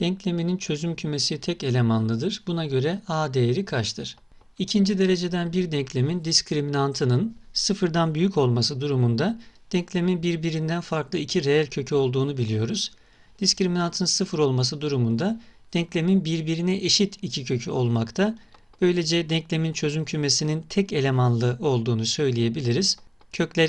Denkleminin çözüm kümesi tek elemanlıdır. Buna göre a değeri kaçtır? İkinci dereceden bir denklemin diskriminantının sıfırdan büyük olması durumunda denklemin birbirinden farklı iki reel kökü olduğunu biliyoruz. Diskriminantın sıfır olması durumunda denklemin birbirine eşit iki kökü olmakta. Böylece denklemin çözüm kümesinin tek elemanlı olduğunu söyleyebiliriz. Kökler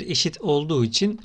eşit olduğu için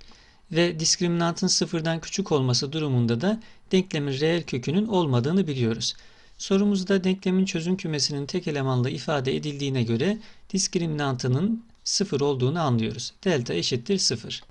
ve diskriminantın sıfırdan küçük olması durumunda da denklemin reel kökünün olmadığını biliyoruz. Sorumuzda denklemin çözüm kümesinin tek elemanlı ifade edildiğine göre diskriminantının sıfır olduğunu anlıyoruz. Delta eşittir sıfır.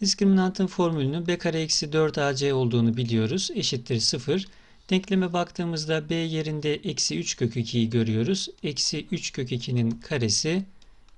Diskriminantın formülünün b kare eksi 4ac olduğunu biliyoruz. Eşittir sıfır. Denkleme baktığımızda b yerinde eksi 3 kök 2'yi görüyoruz. Eksi 3 kök 2'nin karesi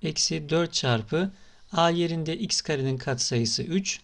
eksi 4 çarpı a yerinde x karenin katsayısı 3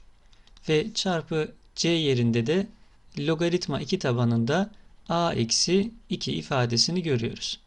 ve çarpı c yerinde de logaritma 2 tabanında a eksi 2 ifadesini görüyoruz.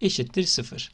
Eşittir 0.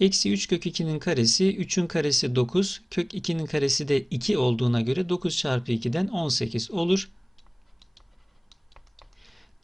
Eksi 3 kök 2'nin karesi 3'ün karesi 9 kök 2'nin karesi de 2 olduğuna göre 9 çarpı 2'den 18 olur.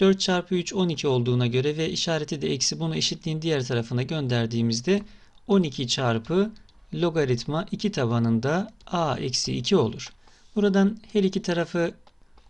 4 çarpı 3 12 olduğuna göre ve işareti de eksi bunu eşitliğin diğer tarafına gönderdiğimizde 12 çarpı logaritma 2 tabanında a eksi 2 olur. Buradan her iki tarafı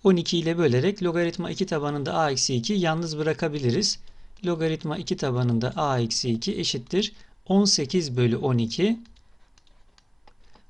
12 ile bölerek logaritma 2 tabanında a eksi 2 yalnız bırakabiliriz. Logaritma 2 tabanında a eksi 2 eşittir 18 bölü 12.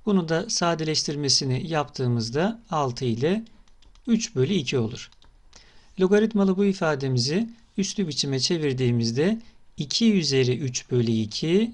Bunu da sadeleştirmesini yaptığımızda 6 ile 3 bölü 2 olur. Logaritmalı bu ifademizi üslü biçime çevirdiğimizde 2 üzeri 3 bölü 2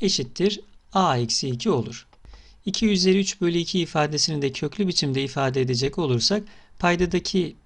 eşittir a eksi 2 olur. 2 üzeri 3 bölü 2 ifadesini de köklü biçimde ifade edecek olursak paydadaki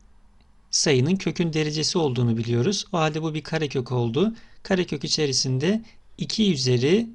sayının kökün derecesi olduğunu biliyoruz. O halde bu bir karekök oldu. Karekök içerisinde 2 üzeri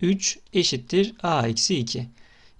3 eşittir a eksi 2.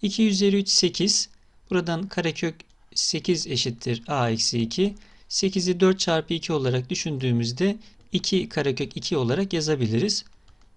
2 üzeri 3 8. Buradan karekök 8 eşittir a eksi 2. 8'i 4 çarpı 2 olarak düşündüğümüzde 2 karekök 2 olarak yazabiliriz.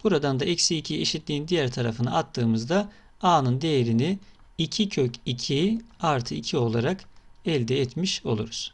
Buradan da eksi 2 eşitliğin diğer tarafına attığımızda a'nın değerini 2 kök 2 artı 2 olarak elde etmiş oluruz.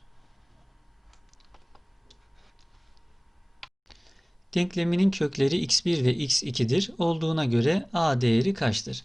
Denkleminin kökleri x1 ve x2'dir. Olduğuna göre a değeri kaçtır?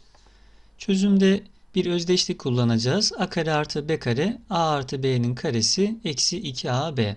Çözümde bir özdeşlik kullanacağız. a kare artı b kare a artı b'nin karesi eksi 2ab.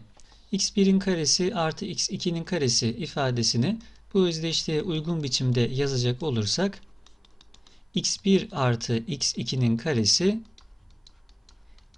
x1'in karesi artı x2'nin karesi ifadesini bu özdeşliğe uygun biçimde yazacak olursak x1 artı x2'nin karesi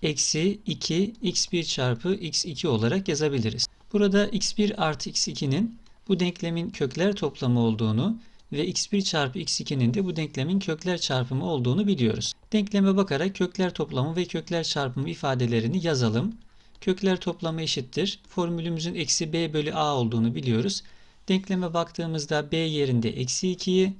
eksi 2 x1 çarpı x2 olarak yazabiliriz. Burada x1 artı x2'nin bu denklemin kökler toplamı olduğunu ve x1 çarpı x2'nin de bu denklemin kökler çarpımı olduğunu biliyoruz. Denkleme bakarak kökler toplamı ve kökler çarpımı ifadelerini yazalım. Kökler toplamı eşittir. Formülümüzün eksi b bölü a olduğunu biliyoruz. Denkleme baktığımızda b yerinde eksi 2'yi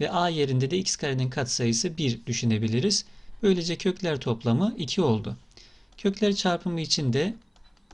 ve a yerinde de x karenin katsayısı 1 düşünebiliriz. Böylece kökler toplamı 2 oldu. Kökler çarpımı için de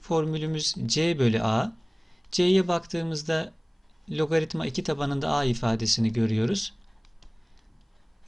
formülümüz c bölü a. c'ye baktığımızda logaritma 2 tabanında a ifadesini görüyoruz.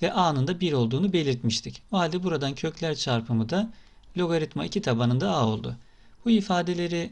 Ve a'nın da 1 olduğunu belirtmiştik. O halde buradan kökler çarpımı da logaritma 2 tabanında a oldu. Bu ifadeleri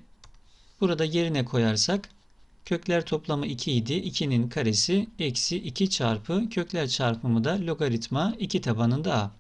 burada yerine koyarsak Kökler toplamı 2 idi. 2'nin karesi eksi 2 çarpı kökler çarpımı da logaritma 2 tabanında a.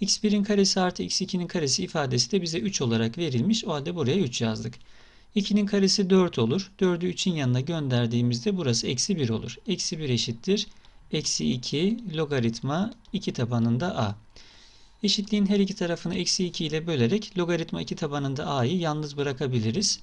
x1'in karesi artı x2'nin karesi ifadesi de bize 3 olarak verilmiş. O halde buraya 3 yazdık. 2'nin karesi 4 olur. 4'ü 3'ün yanına gönderdiğimizde burası eksi 1 olur. Eksi 1 eşittir. Eksi 2 logaritma 2 tabanında a. Eşitliğin her iki tarafını eksi 2 ile bölerek logaritma 2 tabanında a'yı yalnız bırakabiliriz.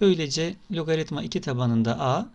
Böylece logaritma 2 tabanında a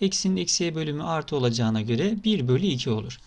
eksinin eksiye bölümü artı olacağına göre 1 bölü 2 olur.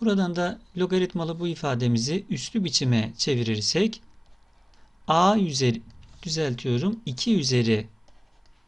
Buradan da logaritmalı bu ifademizi üslü biçime çevirirsek a üzeri düzeltiyorum 2 üzeri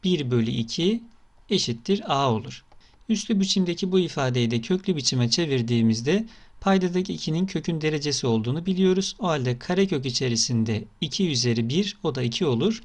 1 bölü 2 eşittir a olur. Üslü biçimdeki bu ifadeyi de köklü biçime çevirdiğimizde Paydadaki 2'nin kökün derecesi olduğunu biliyoruz. O halde karekök içerisinde 2 üzeri 1 o da 2 olur.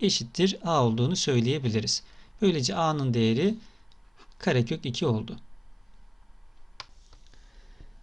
Eşittir a olduğunu söyleyebiliriz. Böylece a'nın değeri karekök 2 oldu.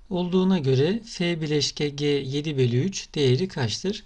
Olduğuna göre f bileşke g 7 bölü 3 değeri kaçtır?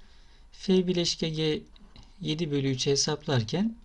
f bileşke g 7 bölü 3'ü hesaplarken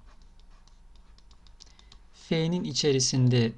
f'nin içerisinde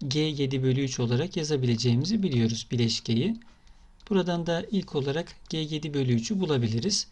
g 7 bölü 3 olarak yazabileceğimizi biliyoruz bileşkeyi. Buradan da ilk olarak g 7 bölü 3'ü bulabiliriz.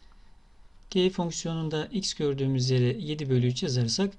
g fonksiyonunda x gördüğümüz yere 7 bölü 3 yazarsak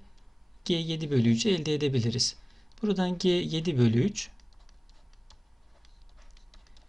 g 7 bölü 3'ü elde edebiliriz. Buradan g 7 bölü 3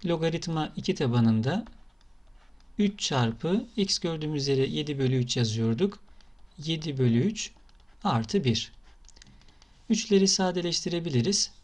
logaritma 2 tabanında 3 çarpı x gördüğümüz yere 7 bölü 3 yazıyorduk. 7 bölü 3 artı 1. 3'leri sadeleştirebiliriz.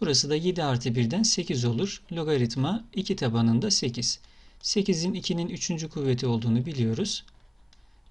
Burası da 7 artı 1'den 8 olur. Logaritma 2 tabanında 8. 8'in 2'nin 3. kuvveti olduğunu biliyoruz.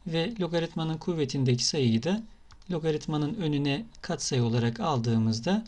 Ve logaritmanın kuvvetindeki sayıyı da logaritmanın önüne katsayı olarak aldığımızda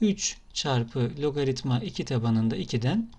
3 çarpı logaritma 2 tabanında 2'den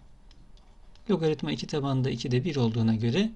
logaritma 2 tabanında 2'de 1 olduğuna göre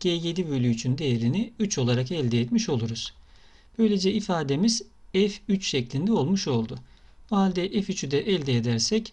G7 bölü 3'ün değerini 3 olarak elde etmiş oluruz. Böylece ifademiz F3 şeklinde olmuş oldu. O halde F3'ü de elde edersek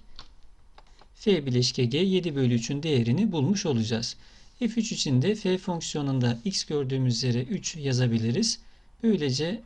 F bileşke G 7 bölü 3'ün değerini bulmuş olacağız. F3 için de F fonksiyonunda x gördüğümüz yere 3 yazabiliriz. Böylece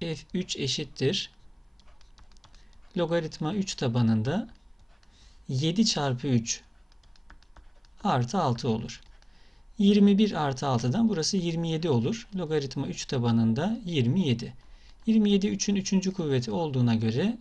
F3 eşittir. Logaritma 3 tabanında 7 çarpı 3 artı 6 olur. 21 artı 6'dan burası 27 olur. Logaritma 3 tabanında 27. 27 3'ün 3. kuvveti olduğuna göre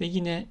ve yine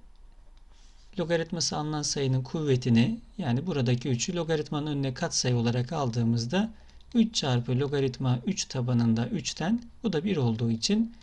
logaritması alınan sayının kuvvetini yani buradaki 3'ü logaritmanın önüne katsayı olarak aldığımızda 3 çarpı logaritma 3 tabanında 3'ten bu da 1 olduğu için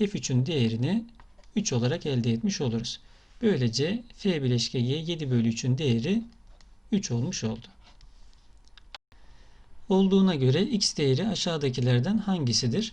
f3'ün değerini 3 olarak elde etmiş oluruz. Böylece f bileşke y 7 bölü 3'ün değeri 3 olmuş oldu. Olduğuna göre x değeri aşağıdakilerden hangisidir?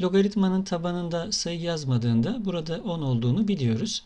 Logaritmanın tabanında sayı yazmadığında burada 10 olduğunu biliyoruz.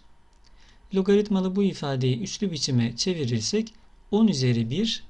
Logaritmalı bu ifadeyi üslü biçime çevirirsek 10 üzeri 1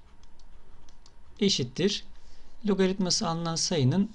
eşittir. Logaritması alınan sayının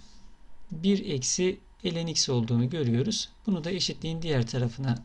1 eksi ln x olduğunu görüyoruz. Bunu da eşitliğin diğer tarafına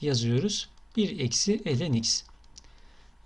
yazıyoruz. 1 eksi ln x.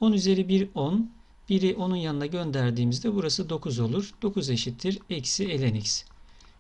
10 üzeri 1 10. 1'i 10'un yanına gönderdiğimizde burası 9 olur. 9 eşittir. Eksi ln x.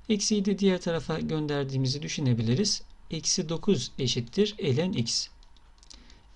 Eksiyi de diğer tarafa gönderdiğimizi düşünebiliriz. Eksi 9 eşittir ln x.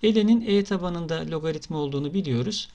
ln'in e tabanında logaritma olduğunu biliyoruz.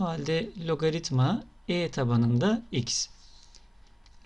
O halde logaritma e tabanında x.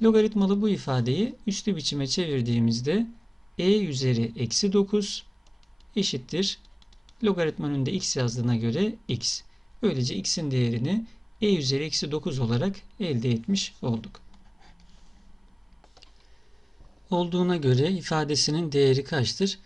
Logaritmalı bu ifadeyi üslü biçime çevirdiğimizde e üzeri eksi 9 eşittir. Logaritmanın önünde x yazdığına göre x. Böylece x'in değerini e üzeri eksi 9 olarak elde etmiş olduk. Olduğuna göre ifadesinin değeri kaçtır?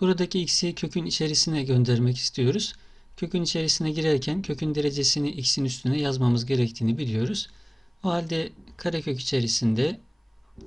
Buradaki x'i kökün içerisine göndermek istiyoruz. Kökün içerisine girerken kökün derecesini x'in üstüne yazmamız gerektiğini biliyoruz. O halde karekök içerisinde,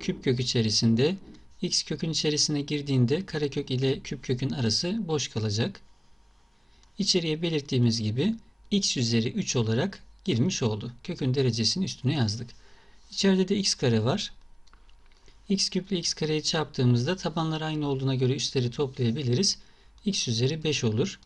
küp kök içerisinde x kökün içerisine girdiğinde karekök ile küp kökün arası boş kalacak. İçeriye belirttiğimiz gibi x üzeri 3 olarak girmiş oldu. Kökün derecesini üstüne yazdık. İçeride de x kare var. X küp ile x kareyi çarptığımızda tabanlar aynı olduğuna göre üstleri toplayabiliriz. x üzeri 5 olur.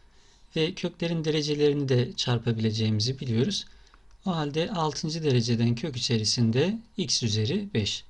Ve köklerin derecelerini de çarpabileceğimizi biliyoruz. O halde 6. dereceden kök içerisinde x üzeri 5.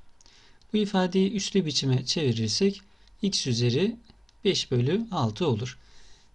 Bu ifadeyi üslü biçime çevirirsek x üzeri 5 bölü 6 olur.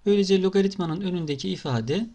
Böylece logaritmanın önündeki ifade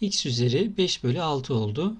x üzeri 5 bölü 6 oldu.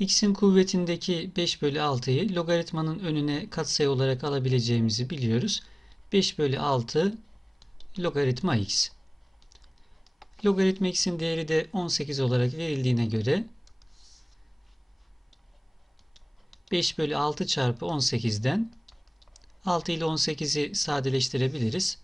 X'in kuvvetindeki 5 bölü 6'yı logaritmanın önüne katsayı olarak alabileceğimizi biliyoruz. 5 bölü 6 logaritma x. Logaritma x'in değeri de 18 olarak verildiğine göre 5 bölü 6 çarpı 18'den 6 ile 18'i sadeleştirebiliriz.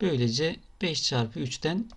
Böylece 5 çarpı 3'ten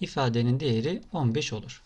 ifadenin değeri 15 olur.